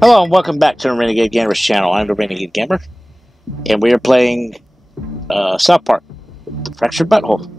Hello and welcome back to the Renegade Gamers channel. I'm the Renegade Gamer, and we are playing uh, South Park, The Fractured But Whole.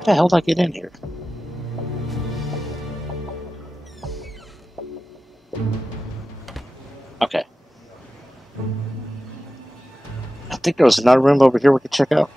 How the hell did I get in here? Okay. Think there was another room over here we could check out.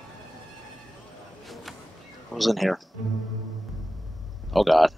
What was in here? Oh god.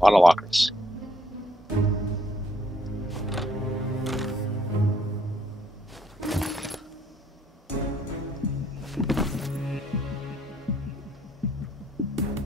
A lot of lockers.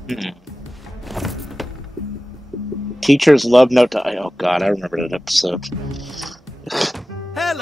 Hmm. Teachers love note to- Oh God, I remember that episode.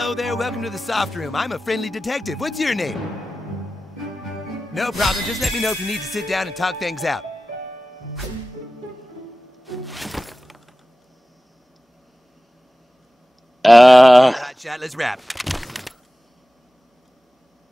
Hello there, welcome to the soft room. I'm a friendly detective. What's your name? No problem, just let me know if you need to sit down and talk things out. Uh, Hot shot, let's wrap.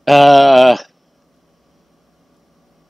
uh,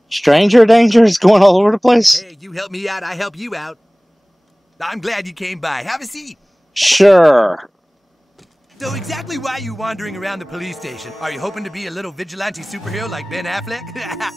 stranger danger is going all over the place. Hey, you help me out, I help you out. I'm glad you came by. Have a seat. Sure. So, exactly why are you wandering around the police station? Are you hoping to be a little vigilante superhero like Ben Affleck?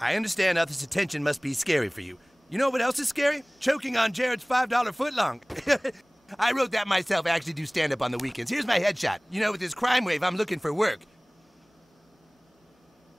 I understand others' attention must be scary for you. You know what else is scary? Choking on Jared's $5 footlong. I wrote that myself. I actually do stand up on the weekends. Here's my headshot. You know, with this crime wave, I'm looking for work.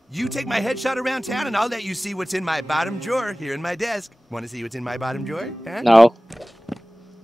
You take my headshot around town, and I'll let you see what's in my bottom drawer here in my desk. Want to see what's in my bottom drawer? Huh? No.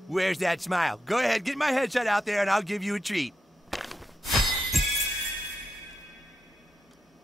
Where's that smile? Go ahead, get my headshot out there, and I'll give you a treat.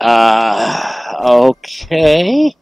Uh, okay.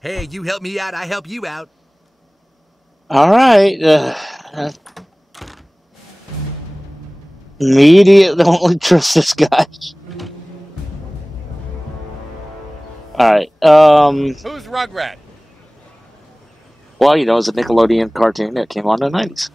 Hey, you help me out, I help you out. All right. Uh, immediately don't trust this guy. All right. Um. Who's Rugrat? Well, you know, it's a Nickelodeon cartoon that came on in the nineties.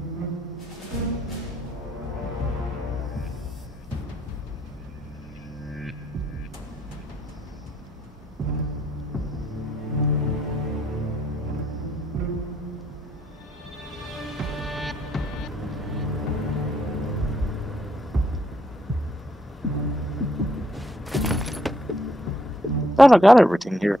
Thought I got everything here.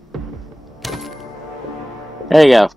There you go.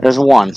There's one.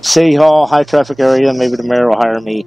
City Hall, high traffic area. Maybe the mayor will hire me.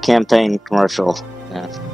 Campaign commercial. Yeah.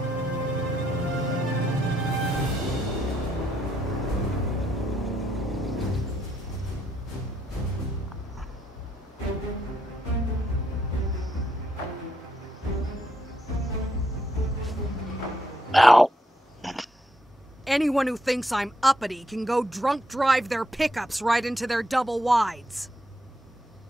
Thinks I'm uppity can go drunk drive their pickups right into their double wides.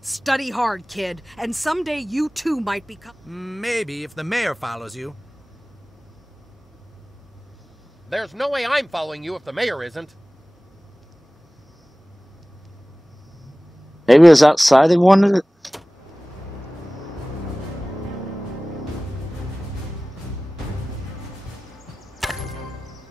Study hard, kid, and someday you too might become. Maybe if the mayor follows you. There's no way I'm following you if the mayor isn't. Maybe it was outside they wanted it.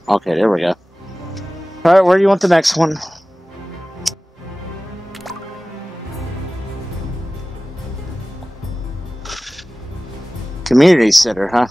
Okay, there we go. Alright, where do you want the next one? Community center, huh?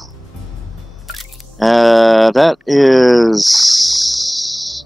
Uh, that is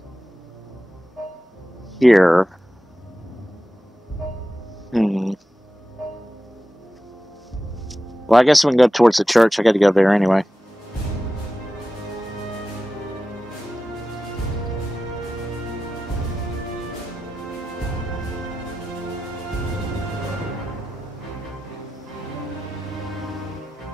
here. Hmm. Well, I guess we can go towards the church. I got to go there anyway.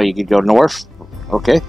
You could go north. Okay.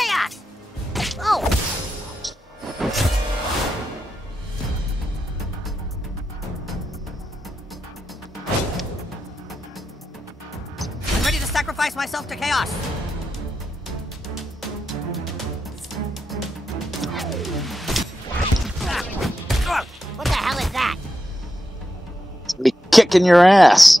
Kicking your ass.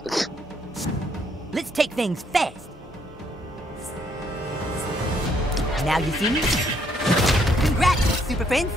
Let's take things fast. Now you see me? Congrats, super friends.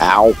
Ow.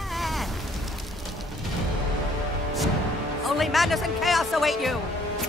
Only madness and chaos await you.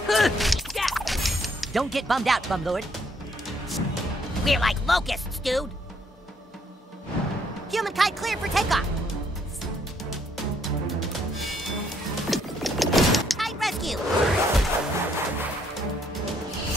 Don't get bummed out, Bumlord. We're like locusts, dude. Humankind cleared for takeoff.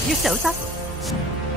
You're so tough.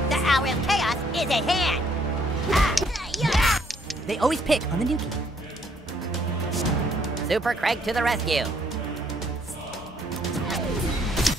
The hour of chaos is at hand. Ah, yeah. They always pick on the nukie. Super Craig to the rescue.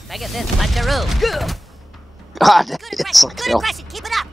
Pegasus Puncheroo. God, Good it's aggression, like good hell. keep it up.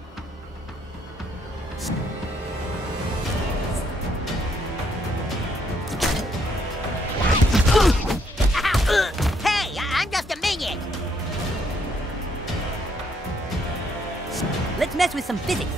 Some physics.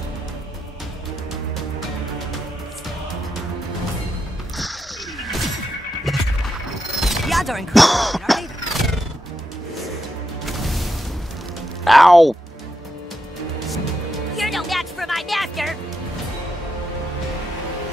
The odds are incredible in our favor. Ow. You're no match for my master.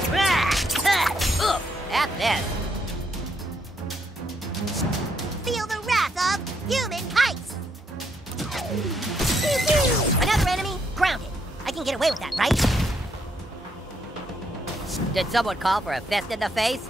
Oof, F this. Feel the wrath of human heights. Another enemy grounded. I can get away with that, right? Did someone call for a fist in the face?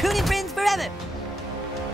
Coon and friends forever.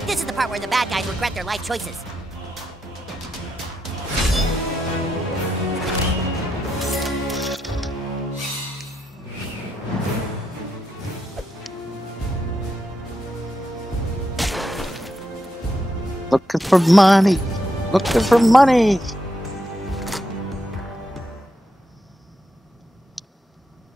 This is the part where the bad guys regret their life choices. Looking for money. Looking for money.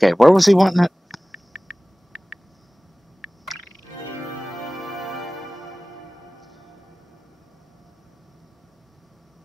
Okay, where was he wanting it?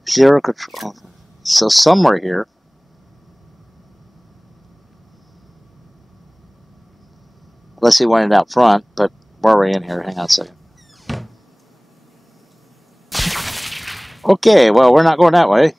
Zero control. So somewhere here. Unless he wanted out front, but where are we in here? Hang on a second. Okay, well, we're not going that way.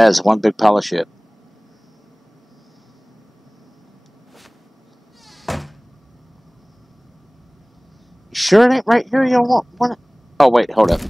That is one big pile of shit. You sure it ain't right here? You want, want it? Oh, wait, hold up.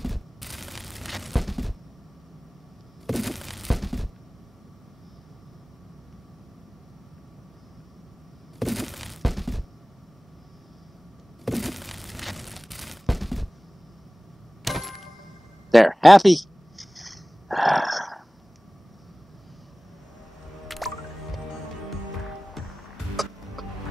There, happy.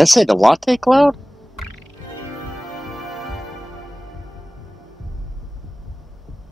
I say the latte cloud?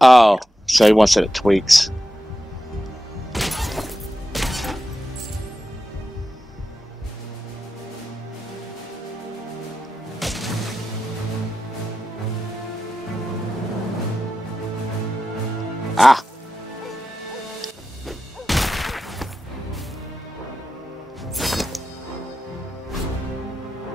Oh, so he wants it at Tweek's.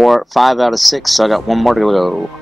Four, five out of six, so I got one more to go.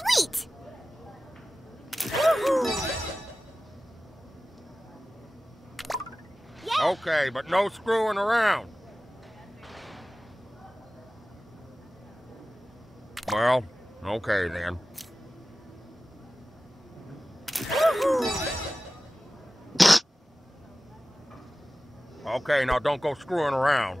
Okay, now don't go screwing around.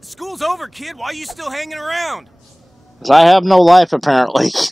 School's over, kid. Why are you still hanging around? Because I have no life, apparently.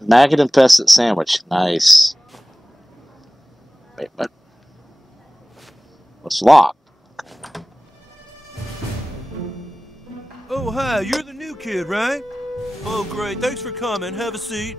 Maggot infested sandwich. Nice. Wait, what? It's locked. Oh, hi, you're the new kid, right? Oh, great. Thanks for coming. Have a seat.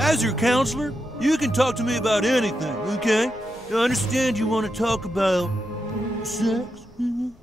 As your counselor, you can talk to me about anything, okay? I understand you want to talk about sex. Mhm.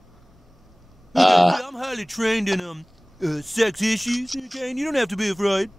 Okay, Uh. I'm highly trained in um uh, sex issues, okay? And you don't have to be afraid.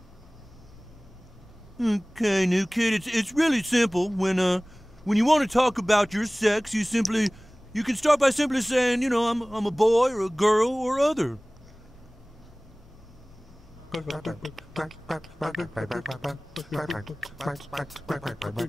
Okay, new kid, it's it's really simple. When uh when you want to talk about your sex, you simply you can start by simply saying, you know, I'm I'm a boy or a girl or other.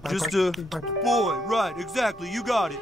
Just a boy, right, exactly, you got it.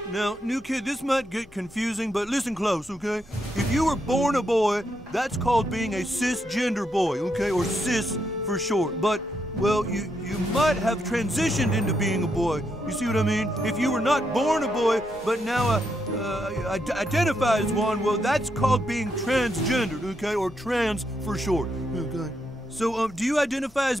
Now, new kid, this might get confusing, but listen close, okay? If you were born a boy, that's called being a cisgender boy, okay? Or cis for short. But, well, you, you might have transitioned into being a boy. You see what I mean? If you were not born a boy, but now uh, uh, identify as one, well, that's called being transgendered, okay? Or trans for short, okay? So, um, do you identify as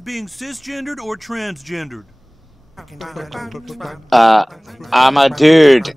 being cisgendered or transgendered? Uh, I'm a dude.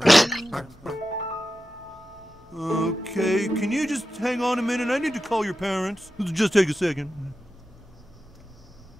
Okay, can you just hang on a minute? I need to call your parents. Just take a second.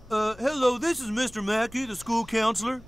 Uh, hello, this is Mr. Mackey, the school counselor.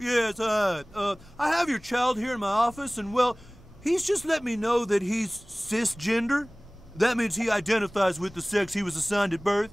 Yes, hi. Uh, I have your child here in my office, and well, he's just let me know that he's cisgender. That means he identifies with the sex he was assigned at birth.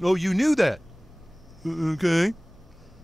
Oh, you knew that. Okay.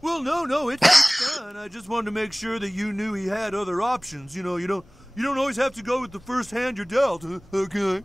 Well, no, no, it's, it's fine. I just wanted to make sure that you knew he had other options. You know, you don't you don't always have to go with the first hand you're dealt. Okay.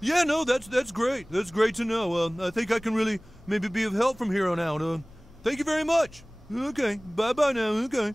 Yeah, no, that's that's great. That's great to know. Uh, I think I can really maybe be of help from here on out. Uh, thank you very much. Okay. Bye bye now. Okay.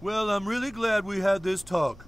Well, I'm really glad we had this talk.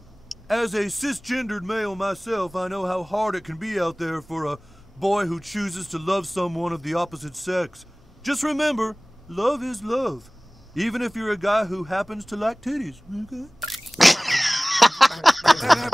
As a cisgendered male myself, I know how hard it can be out there for a boy who chooses to love someone of the opposite sex. Just remember, love is love. Even if you're a guy who happens to like titties, okay?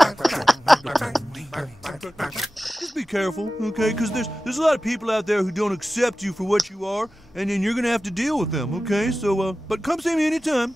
Just be careful, okay? Because there's there's a lot of people out there who don't accept you for what you are, and then you're gonna have to deal with them, okay? So, uh, but come see me anytime.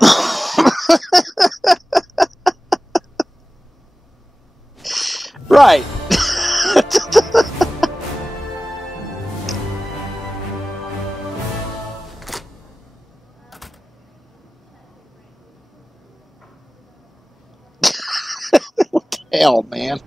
Right. Hell, man?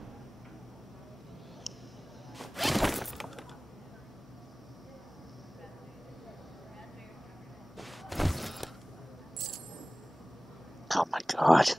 Oh my god.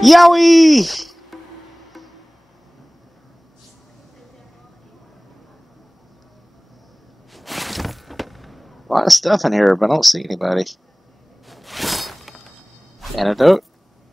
Yowie! Of stuff in here, but I don't see anybody. Antidote.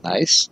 Nice.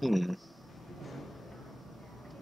Hmm.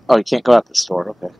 Oh, you can't go out the store. Okay.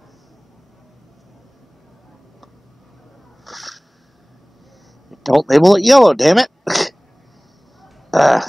Don't label it yellow, damn it. Uh,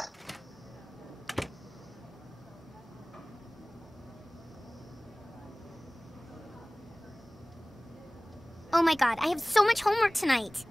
Oh my god, I have so much homework tonight.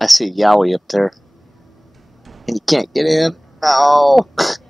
I see Yowie up there. And you can't get in. No.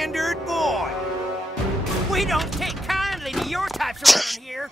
cisgendered boy, We don't take kindly to your types around here.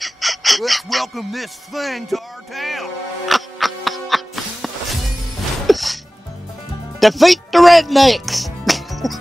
let's welcome this thing to our town. Defeat the rednecks!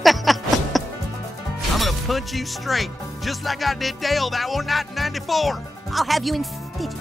I'm gonna punch you straight, just like I did Dale that one night in 94. I'll have you in stitches.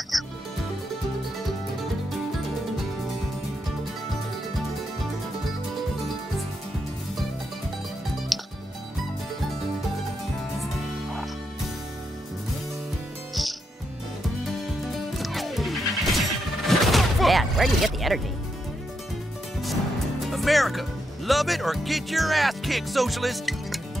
Socialist.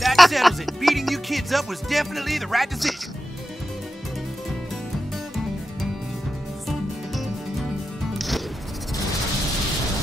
that settles it. Beating you kids up was definitely the right decision.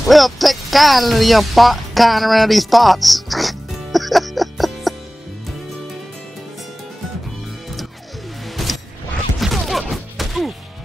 Well, take kindly to your pot, kind around these pots.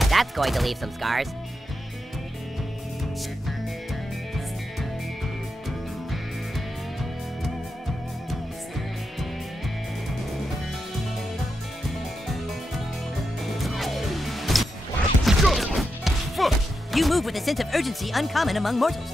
That's going to leave some scars. You move with a sense of urgency uncommon among mortals.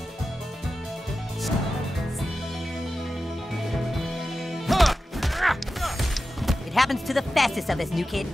It happens to the fastest of us, new kid.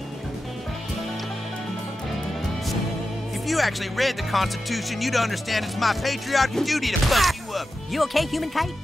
If you actually read the Constitution, you'd understand it's my patriotic duty to fuck you up. You okay, human kite?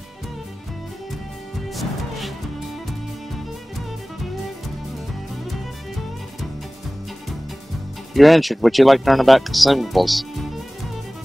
You're injured. Would you like to learn about consumables?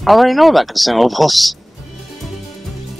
I already know about consumables.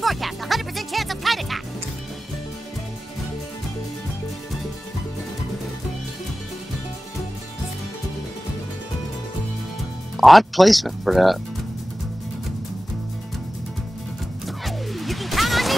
Forecast, 100% chance of kite attack. Odd placement for that. You can count on me.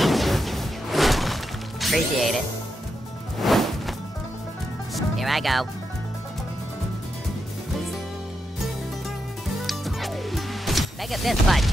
Appreciate it. Here I go. Make a fist punch.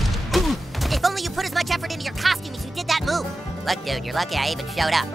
If only you put as much effort into your costume as you did that move. Look, dude, you're lucky I even showed up.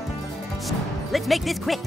Let's make this quick.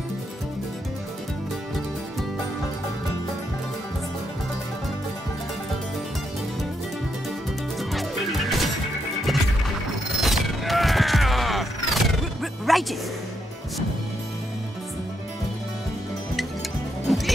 Righteous.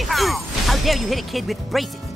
How dare you hit a kid with braces?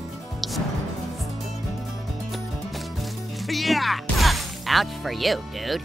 You, dude.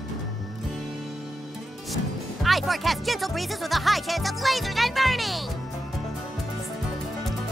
I forecast gentle breezes with a high chance of lasers and burning.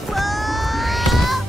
Whoa!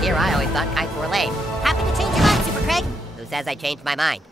Here I always thought kites were lame. Happy to change your mind, Super Craig. Who says I changed my mind?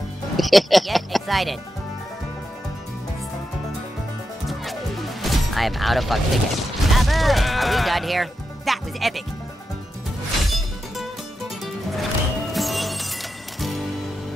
Get excited. I am out of fucks again. Are we done here? That was epic.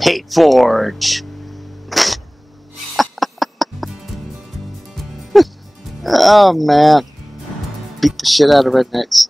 Hate Forge. oh man. Beat the shit out of rednecks.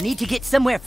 Need to get somewhere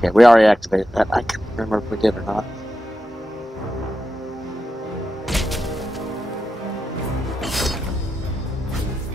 Okay, we already activated that. I can't remember if we did or not.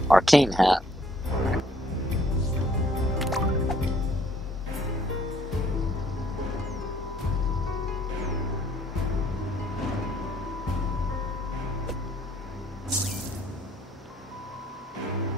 Arcane hat.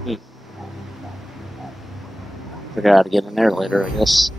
Hmm. Figure out how to get in there later, I guess.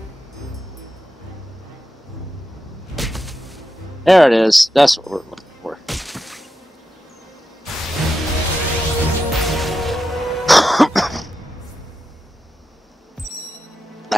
There it is. That's what we're looking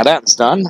Now that's done.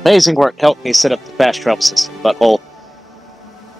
Amazing work. helped me set up the fast travel system. Butthole.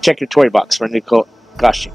Check your toy box for a new co- costume.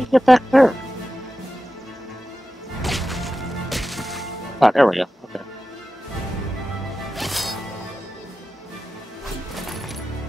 You get back there? Ah, there we go. Okay.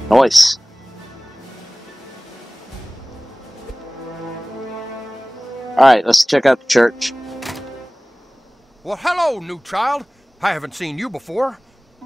Nice. Alright, let's check out the church. Well, hello, new child. I haven't seen you before,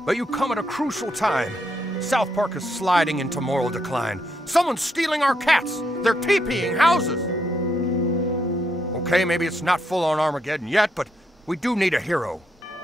but you come at a crucial time. South Park is sliding into moral decline. Someone's stealing our cats. They're TPing houses. Okay, maybe it's not full on Armageddon yet, but we do need a hero.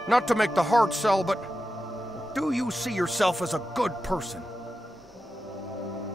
Not to make the hard sell, but do you see yourself as a good person?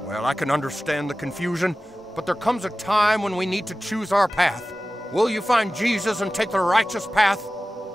Well, I can understand the confusion, but there comes a time when we need to choose our path. Will you find Jesus and take the righteous path?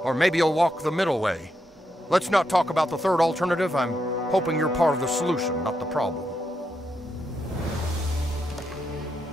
Or maybe you'll walk the middle way. Let's not talk about the third alternative. I'm hoping you're part of the solution, not the problem.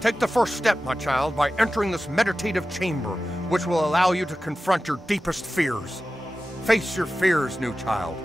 Take the first step, my child, by entering this meditative chamber, which will allow you to confront your deepest fears. Face your fears, new child.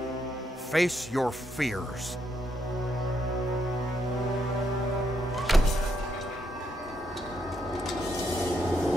Face your fears.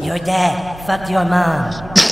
Your dad fucked your mom.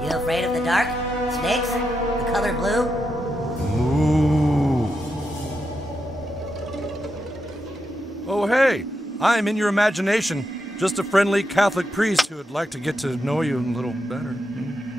You afraid of the dark? Snakes? I'm in your imagination. Just a friendly Catholic priest who would like to get to know you a little better.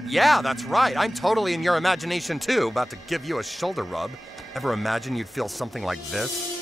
Yeah, that's right. I'm totally in your imagination too, about to give you a shoulder rub. Ever imagine you'd feel something like this?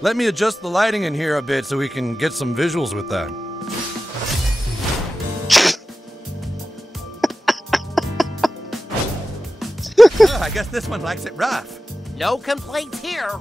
Let me adjust the lighting in here a bit so we can get some visuals with that. Oh, I guess this one likes it rough. No complaints here.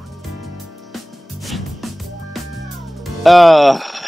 Uh.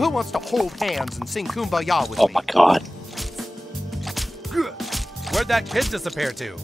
Who wants to hold hands and sing Kumbaya with Oh me? my god. Where'd that kid disappear to?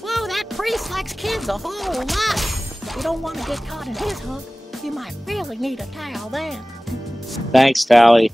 Whoa, that priest likes kids a whole lot. You don't want to get caught in his hook. You might really need a towel then. Thanks, Towelie.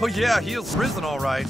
Oh yeah, he is risen all right.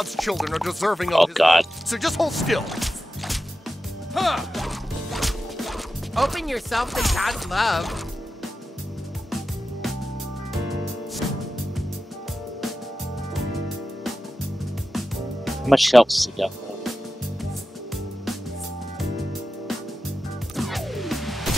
God's children are deserving of Oh, his God. love, So just hold still. Huh. Open yourself to God's love. How much health does he got?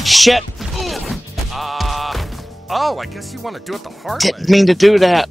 Shit! Uh, oh, I guess you want to do it the hard Didn't way. mean to do that.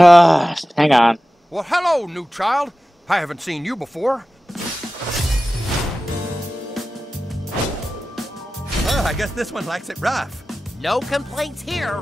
Ah, hang on. Well, hello, new child. I haven't seen you before. Oh, I guess this one likes it rough. No complaints here.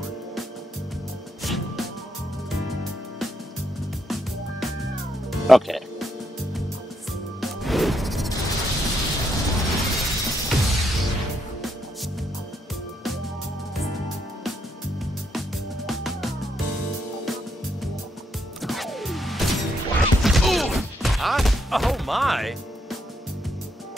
Okay.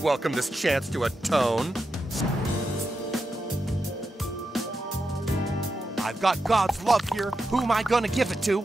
You'd welcome this chance to atone. I've got God's love here. Who am I gonna give it to?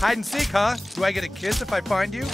Hide and seek, huh? Do I get a kiss if I find you?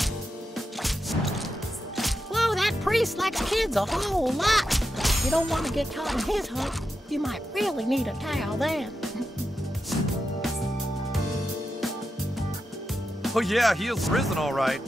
Whoa, that priest likes kids a whole lot. You don't want to get caught in his hook. You might really need a towel then. Oh yeah, he is risen all right.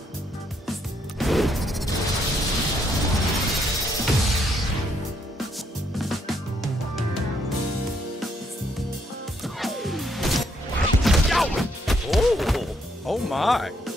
Oh, oh my.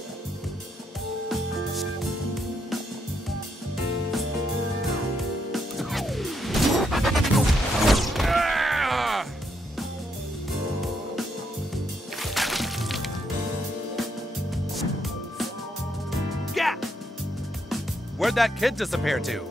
Kid disappear to?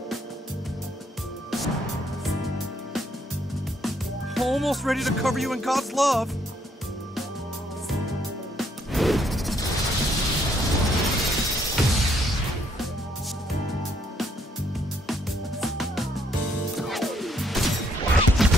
Almost ready to cover you in God's love.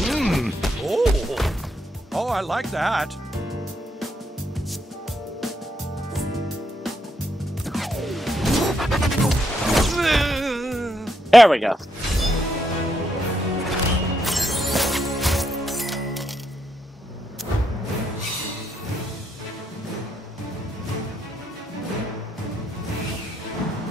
Hmm. Oh, oh, I like that. There we go.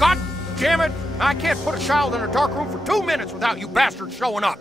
God damn it! I can't put a child in a dark room for two minutes without you bastards showing up.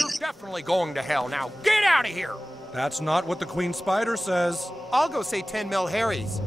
You're definitely going to hell. Now get out of here! That's not what the Queen Spider says. I'll go say 10 mil Harry's.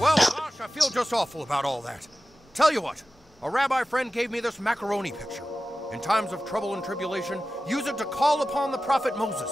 Well, I feel just awful about all that. Tell you what, a rabbi friend gave me this macaroni picture. In times of trouble and tribulation, use it to call upon the prophet Moses.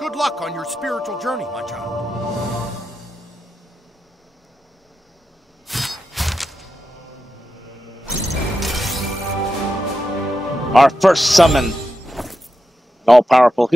Good luck on your spiritual journey, my child. Our first summon. All powerful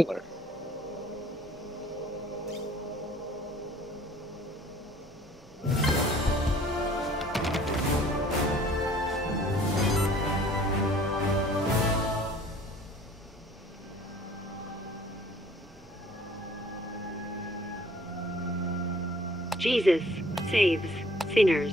Jesus saves sinners.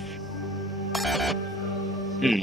Hmm.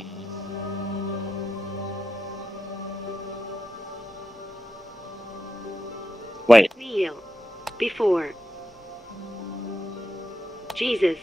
Wait. Kneel before Jesus.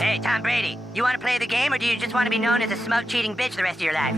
Hey, Tom Brady, you want to play the game or do you just want to be known as a smoke cheating bitch the rest of your life?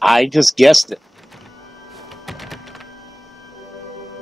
I just guessed it.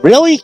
Really?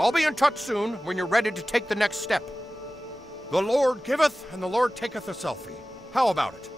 I'll be in touch soon when you're ready to take the next step. The Lord giveth and the Lord taketh a selfie. How about it?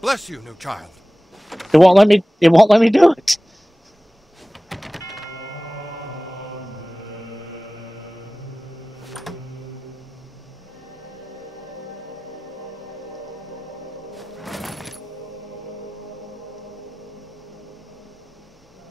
Bless you, new child. It won't let me. It won't let me do it.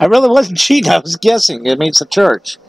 I really wasn't cheating. I was guessing. It means the church.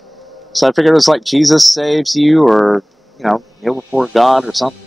So I figured it was like Jesus saves you, or you know, kneel before God, or something.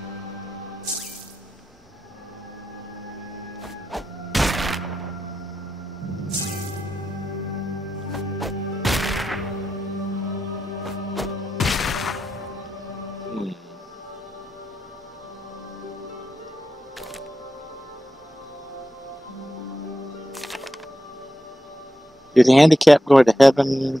Do the handicap go to heaven?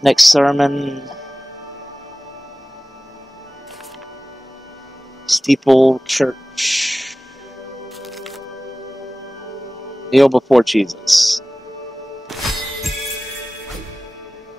Next sermon. Steeple Church. Kneel before Jesus.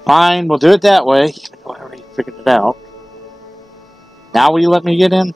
Fine, we'll do it that way, I already figured it out. Now will you let me get in?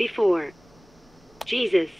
Before. Jesus.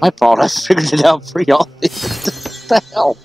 My fault, I figured it out for y'all. what the hell?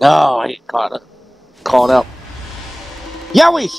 No, I caught it. Called out. Yowie!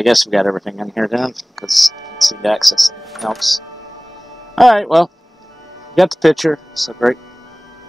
I guess we got everything in here then, because I can see to access anything else. Alright, well, we got the picture, so great.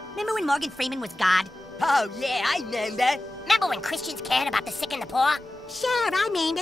Remember when Morgan Freeman was God? Oh, yeah, I remember. Remember when Christians cared about the sick and the poor? Sure, I remember.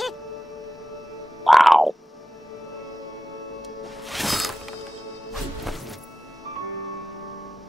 Wow.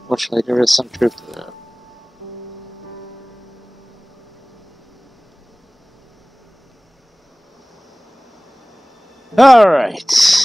Fortunately, there is some truth to that. All right.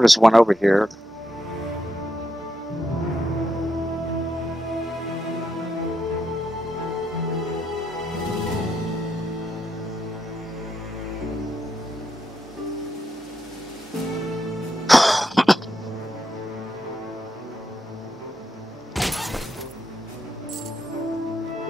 Or just one over here.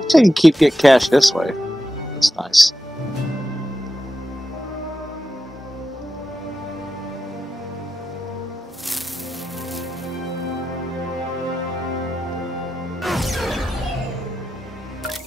So you can keep get cash this way.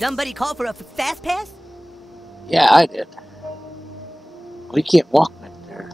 Somebody call for a f- fast pass? Yeah, I did. We can't walk back there.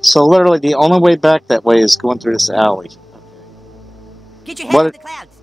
So literally, the only way back that way is going through this alley. Get your head What- in the clouds.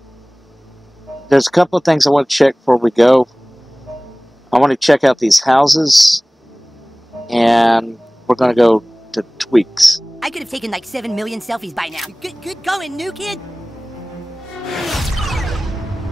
There's a couple of things I want to check before we go. I want to check out these houses, and we're going to go to Tweek's. I could have taken like seven million selfies by now. Good, good going, new kid.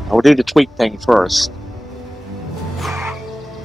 I will do the Tweek thing first.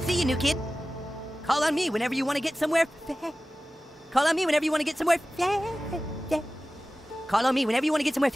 See you, new kid. Call on me whenever you want to get somewhere. Call on me whenever you want to get somewhere. fa- fa- Call on me whenever you want to get somewhere.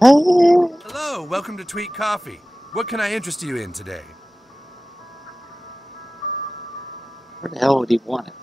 Hello, welcome to Tweek Coffee. What can I interest you in today? Where the hell would he want it?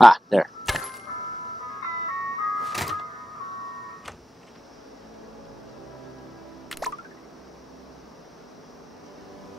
Ah, there.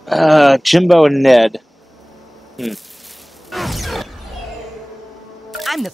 Uh, Jimbo and Ned. Hmm. I'm the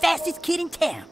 fastest kid in town.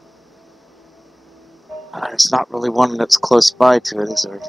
Uh, it's not really one that's close by to it, is there?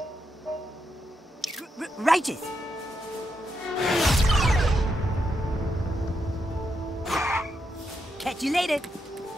Righteous. Catch you later.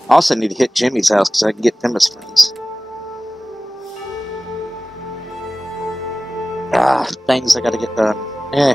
I also need to hit Jimmy's house because I can get them as friends. Ah, things I gotta get done. Eh.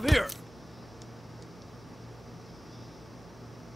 Have here?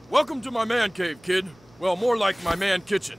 Welcome to my man cave, kid. Well, more like my man kitchen.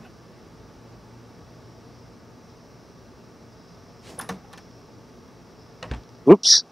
Oops.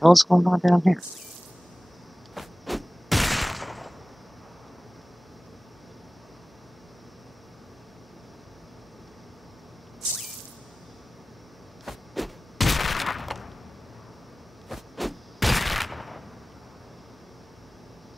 What's going on down here?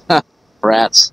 Huh, Rats.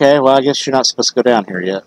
Okay, well, I guess you're not supposed to go down here yet.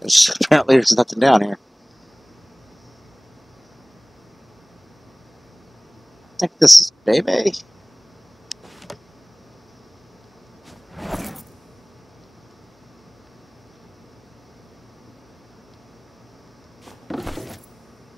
There's, apparently, there's nothing down here. I think this is Bebe.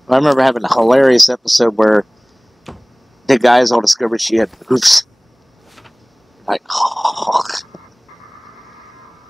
I remember having a hilarious episode where the guys all discovered she had boobs. Like, oh.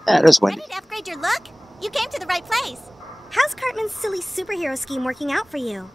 Uh, yeah, there's Wendy. Ready to upgrade your look? You came to the right place. How's Cartman's silly superhero scheme working out for you?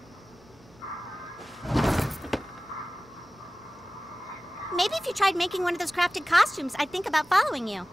Maybe if you tried making one of those crafted costumes, I'd think about following you.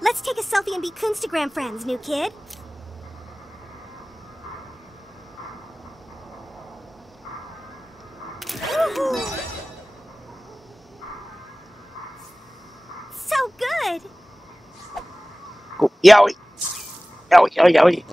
Let's take a selfie and be Coonstagram friends, new kid. Woohoo! So good! Oh, yowie! Yowie, yowie, yowie.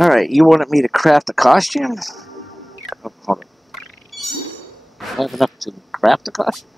Alright, you wanted me to craft a costume? Oh, hold on. Do I have enough to craft a costume?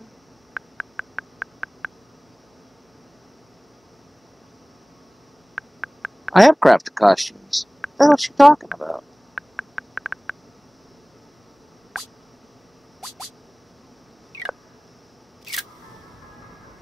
I have crafted costumes. What the hell talking about?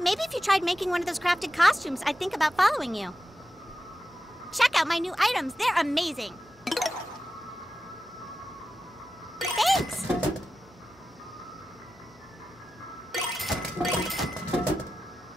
Maybe if you tried making one of those crafted costumes, I'd think about following you. Check out my new items. They're amazing. Thanks.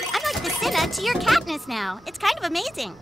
I'm like the Cinna to your Katniss now. It's kind of amazing.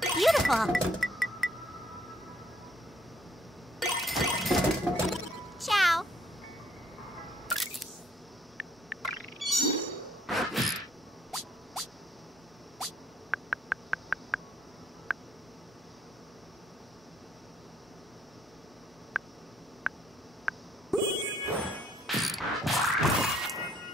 Beautiful.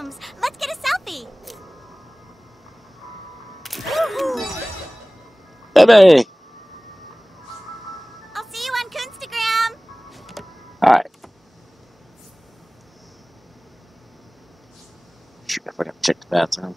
Costumes. Let's get a selfie. Baby! I'll see you on Coonstagram. Alright. Shoot, I forgot to check the bathroom.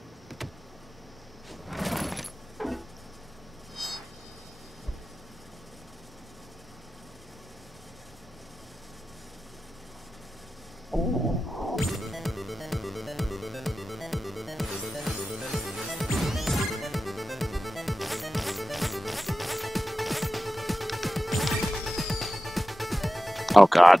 Oh god.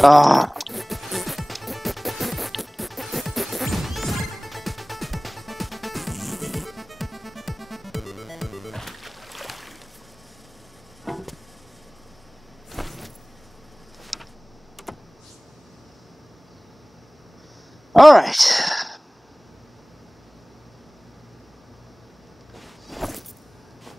Ah.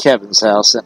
Kevin's house, it?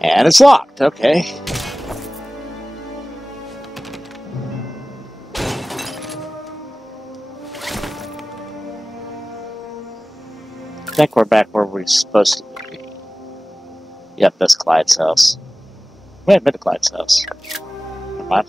And it's locked. Okay. I think we're back where we're supposed to be. Yep, that's Clyde's house. We haven't Clyde's house. Never mind.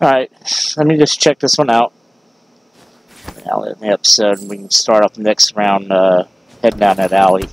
Alright, let me just check this one out. Episode, and we can start off the next round uh, heading down that alley.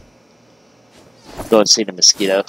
Go and see the mosquito.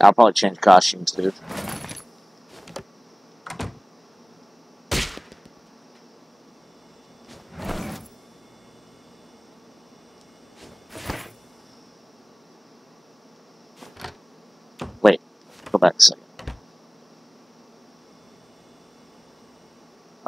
I'll probably change costumes, dude. Wait,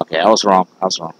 Okay, I was wrong. I was wrong.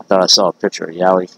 I thought I saw a picture of Yaoi.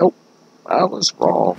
Nope, I was wrong.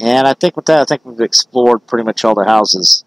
And I think with that, I think we've explored pretty much all the houses.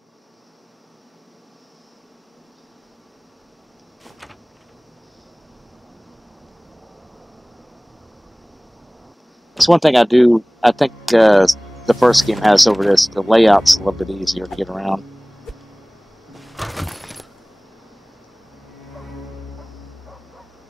That's one thing I do. I think uh, the first game has over this. The layout's a little bit easier to get around.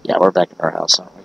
Yeah, we're back in our house, aren't we?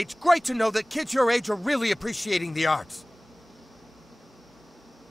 It's great to know that kids your age are really appreciating the arts.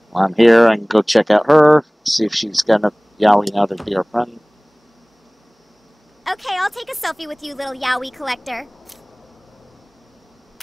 While I'm here, I can go check out her, see if she's gonna Yowie now to be our friend. Okay, I'll take a selfie with you, little Yaoi collector.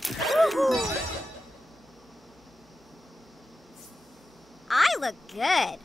I look good.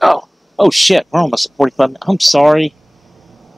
Oh, oh shit, we're almost at 45 minutes. I'm sorry.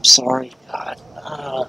Sorry, God. Uh...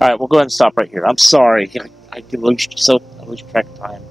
Alright, we'll go ahead and stop right here. I'm sorry. I, I lose so I lose track of time.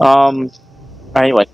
Um, anyway,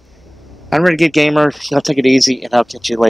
I'm Renegade Gamer. I'll take it easy, and I'll catch you later.